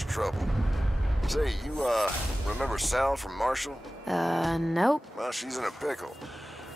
there's trouble. Say, you, uh, remember Sal from Marshall? Uh, nope. Well, she's in a pickle.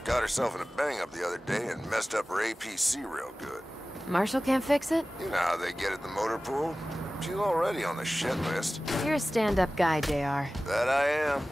Got herself in a bang-up the other day and messed up her APC real good. Marshall can't fix it? You know how they get at the motor pool? She's already on the shit list. You're a stand-up guy, JR. That I am.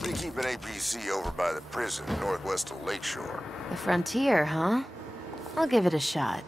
They keep an APC over by the prison northwest of Lakeshore. The frontier, huh? I'll give it a shot.